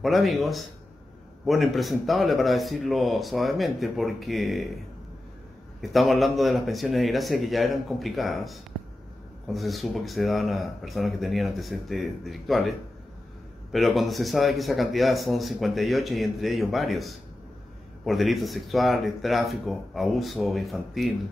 Hola amigos. Bueno, impresentable para decirlo suavemente porque estamos hablando de las pensiones de gracia que ya eran complicadas cuando se supo que se daban a personas que tenían antecedentes delictuales, pero cuando se sabe que esa cantidad son 58 y entre ellos varios por delitos sexuales, tráfico, abuso infantil,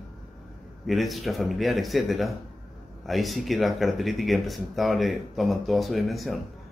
violencia intrafamiliar, etc., ahí sí que las características impresentables toman toda su dimensión.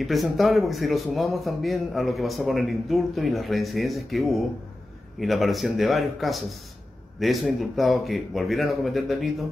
Impresentable porque si lo sumamos también a lo que pasó con el indulto y las reincidencias que hubo y la aparición de varios casos de esos indultados que volvieran a cometer delitos,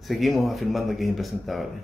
seguimos afirmando que es impresentable.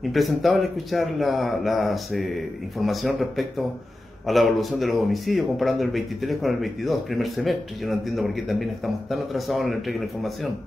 Impresentable escuchar la, la eh, información respecto a la evolución de los homicidios, comparando el 23 con el 22, primer semestre. Yo no entiendo por qué también estamos tan atrasados en la entrega de la información.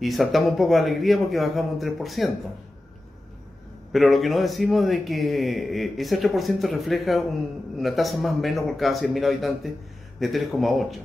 Y saltamos un poco de alegría porque bajamos un 3%. Pero lo que no decimos de que eh, ese 3% refleja una tasa más o menos por cada 100.000 habitantes de 3,8.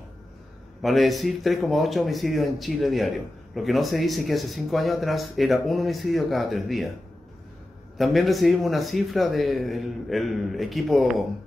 Vale decir 3,8 homicidios en Chile diario. Lo que no se dice es que hace 5 años atrás era un homicidio cada 3 días. También recibimos una cifra del equipo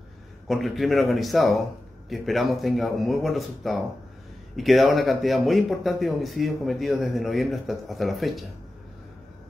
contra el crimen organizado, que esperamos tenga un muy buen resultado, y que da una cantidad muy importante de homicidios cometidos desde noviembre hasta, hasta la fecha.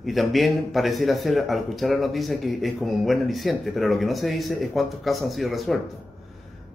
Y también pareciera ser, al escuchar la noticia, que es como un buen aliciente, pero lo que no se dice es cuántos casos han sido resueltos.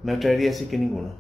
Me atrevería a decir que ninguno.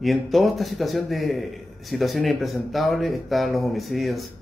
Y en toda esta situación de situaciones impresentables están los homicidios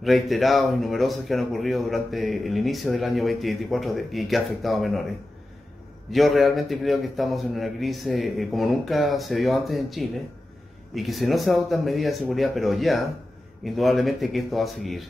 reiterados y numerosos que han ocurrido durante el inicio del año 2024 y que ha afectado a menores. Yo realmente creo que estamos en una crisis eh, como nunca se vio antes en Chile y que si no se adoptan medidas de seguridad, pero ya, indudablemente que esto va a seguir.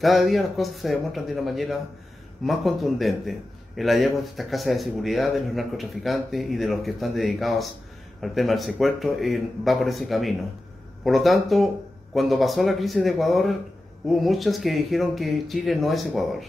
Cada día las cosas se demuestran de una manera más contundente. El hallazgo de estas casas de seguridad de los narcotraficantes y de los que están dedicados al tema del secuestro eh, va por ese camino. Por lo tanto, cuando pasó la crisis de Ecuador, hubo muchos que dijeron que Chile no es Ecuador.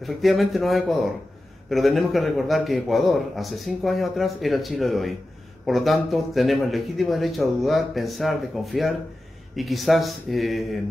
Efectivamente no es Ecuador, pero tenemos que recordar que Ecuador, hace cinco años atrás, era el Chile de hoy. Por lo tanto, tenemos el legítimo derecho a dudar, pensar, desconfiar y quizás eh,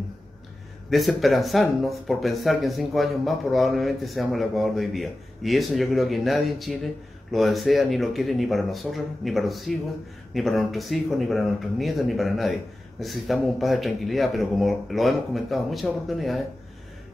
desesperanzarnos por pensar que en cinco años más probablemente seamos el Ecuador de hoy día. Y eso yo creo que nadie en Chile lo desea ni lo quiere ni para nosotros, ni para los hijos, ni para nuestros hijos, ni para nuestros nietos, ni para nadie. Necesitamos un paz de tranquilidad, pero como lo hemos comentado en muchas oportunidades,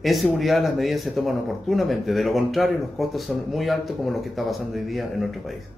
en seguridad las medidas se toman oportunamente, de lo contrario los costos son muy altos como lo que está pasando hoy día en nuestro país.